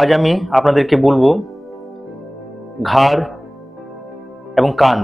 আজ আমি আপনাদেরকে বলব ঘাড় এবং কাঁধ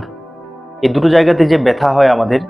এই দুটো জায়গাতে যে ব্যথা হয় আমাদের,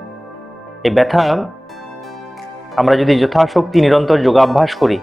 এই ব্যথা আমরা যদি যথাশক্তি নিরন্তর যোগাভ্যাস করি,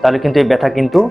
তাহলে কিন্তু এই ব্যথা কিন্তু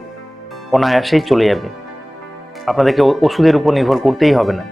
অনায়াসেই চলে যাবে। আপনাদেরকে ওষুধের উপর নির্ভর করতেই হবে না।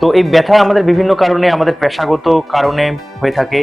তো এই ব্যথা আমাদের বিভিন্ন কারণে আমাদের পেশাগত কারণে হয়ে থাকে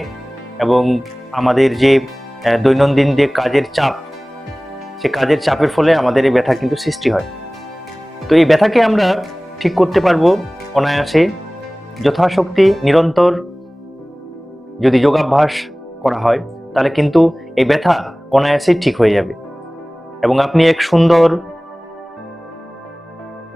এবং আমাদের যে দৈনন্দিন যে কাজের চাপ সে কাজের চাপের ফলে আমাদের এই ব্যথা কিন্তু সৃষ্টি হয়। তো এই ব্যথাকে আমরা ঠিক করতে পারব অনায়াসে। যথাশক্তি নিরন্তর যদি যোগাভ্যাস করা হয়, তাহলে কিন্তু এই ব্যথা অনায়াসেই ঠিক হয়ে যাবে। এবং আপনি এক সুন্দর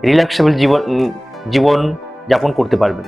রিল্যাক্সেবল জীবন জীবন যাপন করতে পারবেন।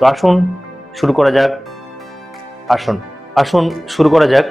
তো আসুন, শুরু করা যাক। আসুন আসুন, শুরু করা যাক।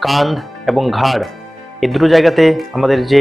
কাঁধ এবং ঘাড় এই দুটো জায়গাতে আমাদের যে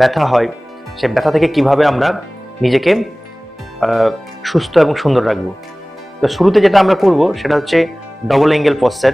ব্যথা হয়, সে ব্যথা থেকে কীভাবে আমরা নিজেকে সুস্থ এবং সুন্দর রাখব? তো শুরুতে যেটা আমরা করব, সেটা হচ্ছে ডবল অ্যাঙ্গেল পশ্চার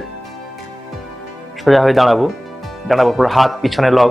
সোজা হয়ে দাঁড়াবো। দাঁড়াবো পুরো হাত পিছনে লগ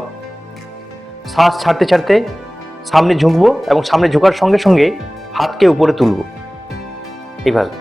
শ্বাস ছাড়তে ছাড়তে সামনে ঝুঁকবো এবং সামনে ঝুঁকার সঙ্গে সঙ্গে হাতকে উপরে তুলবো। এইভাবে।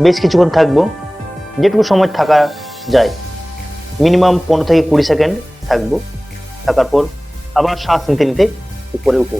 বেশ কিছুক্ষণ থাকব। যেটুকু সময় থাকা যায়। মিনিমাম পনেরো থেকে কুড়ি সেকেন্ড থাকব। থাকার পর আবার শ্বাস নিতে নিতে উপরে উঠবো।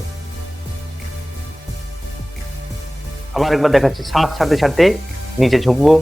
আবার একবার দেখাচ্ছি। শ্বাস ছাড়তে ছাড়তে নিচে ঝুঁকবো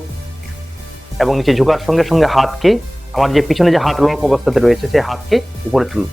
এবং নিচে ঝুঁকার সঙ্গে সঙ্গে হাতকে, আমার যে পিছনে যে হাত লক অবস্থাতে রয়েছে, সেই হাতকে উপরে তুলব।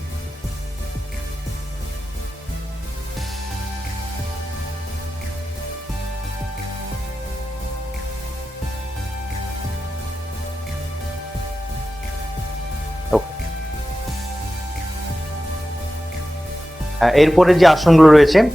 এরপরে যে আসনগুলো রয়েছে,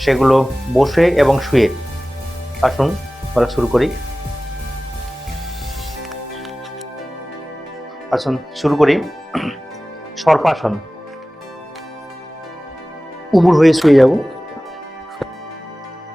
সেগুলো বসে এবং শুয়ে। আসুন, আমরা শুরু করি। আসুন, শুরু করি। সর্পাসন। উবুর হয়ে শুয়ে যাব।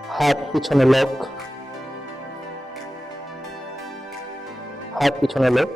হাত পিছনে লক। হাত পিছনে লক।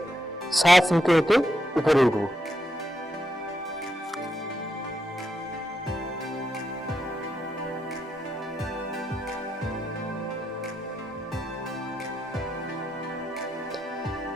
শ্বাস নিতে নিতে উপরে উঠবো।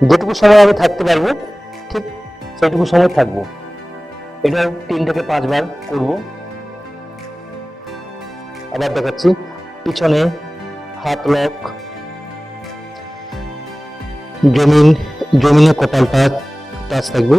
যেটুকু সময় আমি থাকতে পারব, ঠিক সেটুকু সময় থাকব। এটা তিন থেকে পাঁচবার করব। আবার দেখাচ্ছি, পিছনে হাত লক জমিন, জমিনে কপালটা টাচ থাকবে।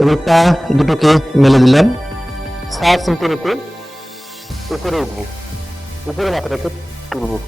এবার পা দুটোকে মেলে দিলাম। নিতে নিতে উপরে উঠবো। উপরে মাথাটাকে তুলবো।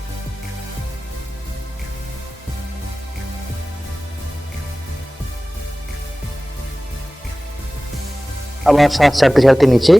আবার সাত ছাড়তে ছাড়তে নিচে।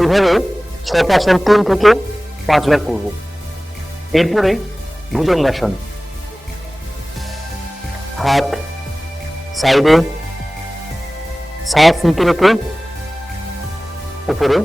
এইভাবে ছয় আসন তিন থেকে পাঁচবার করব। এরপরে ভুজঙ্গাসন। হাত সাইডে শ্বাস নিতে নিতে উপরে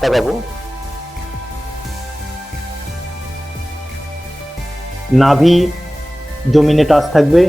তাকাবো নাভি জমিনে টাচ থাকবে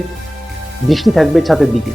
দৃষ্টি থাকবে ছাতের দিকে।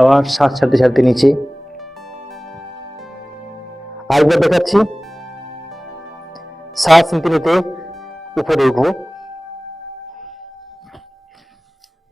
আবার শ্বাস ছাড়তে ছাড়তে নিচে। আরেকবার দেখাচ্ছি। নিতে নিতে উপরে উঠবো।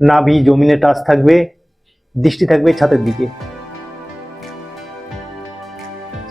নাভি, জমিনে টাচ থাকবে, দৃষ্টি থাকবে ছাতের দিকে।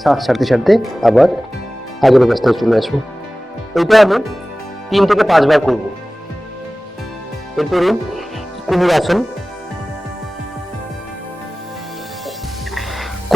শ্বাস ছাড়তে ছাড়তে আবার আগের অবস্থায় চলে আসব। এটা আমি তিন থেকে পাঁচবার করব। এরপরে কুমির আসন।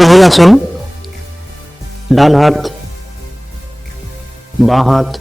কুমির আসন ডান হাত বাঁ হাত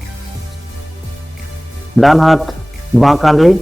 ডান হাত বাঁ কাঁধে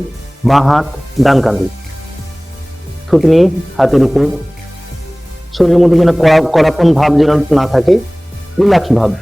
বাঁ হাত ডান কাঁধে থুতনি, হাতের উপর। শরীরের মধ্যে যেন কড়া- কড়াপন ভাব যেন না থাকে, রিল্যাক্স ভাব।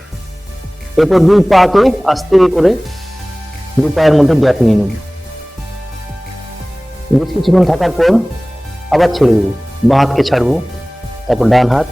এরপর দুই পাকে আস্তে করে দুই পায়ের মধ্যে গ্যাপ নিয়ে নেব বেশ কিছুক্ষণ থাকার পর আবার ছেড়ে দেবো বাঁ হাতকে ছাড়বো। তারপর ডান হাত,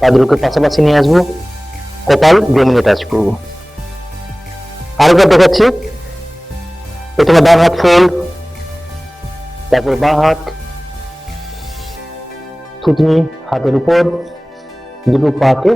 পা পাশাপাশি নিয়ে আসব। কপাল জমিনে টাচ করব। আরেকবার দেখাচ্ছি। প্রথমে ডান হাত ফোল্ড তারপর বাঁ হাত, থুতনি হাতের উপর, দুটো পাকে,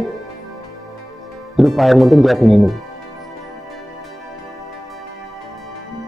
দুটো পায়ের মধ্যে গ্যাপ নিয়ে নেব।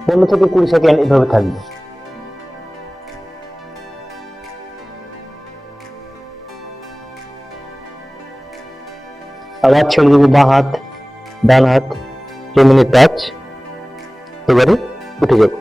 পনেরো থেকে কুড়ি সেকেন্ড এভাবে থাকবে। আবার ছেড়ে দেবো, বাঁ হাত, ডান হাত জমিনে টাচ এবারে উঠে যাব।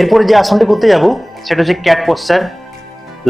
এরপরে যে আসনটি করতে যাব, সেটা হচ্ছে ক্যাট পোস্টার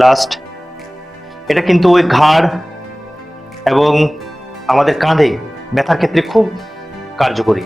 লাস্ট এটা কিন্তু ওই ঘাড় এবং আমাদের কাঁধে ব্যথার ক্ষেত্রে খুব কার্যকরী।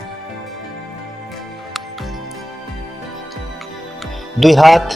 দুই হাত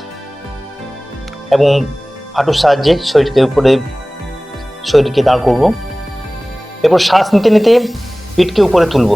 এবং হাঁটুর সাহায্যে শরীরকে উপরে, শরীরকে দাঁড় করব। এরপর শ্বাস নিতে নিতে পিঠকে উপরে তুলব।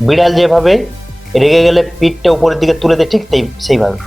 বিড়াল যেভাবে রেগে গেলে পিঠটা উপরের দিকে তুলে দেয়, ঠিক তাই সেইভাবে।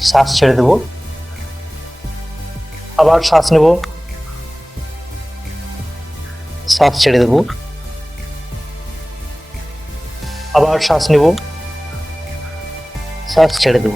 শ্বাস ছেড়ে দেব। আবার শ্বাস নেব। শ্বাস ছেড়ে দেব। আবার শ্বাস নেব। শ্বাস ছেড়ে দেব।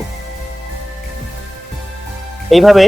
এইভাবে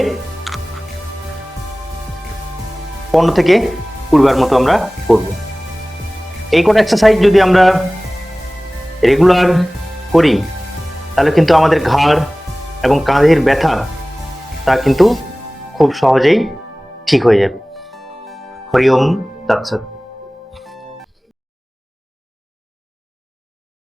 পনেরো থেকে কুড়িবার মতো আমরা করব। এই কোন এক্সারসাইজ যদি আমরা রেগুলার করি, তাহলে কিন্তু আমাদের ঘাড় এবং কাঁধের ব্যথা, তা কিন্তু খুব সহজেই ঠিক হয়ে যাবে। হরিওম তৎসৎ।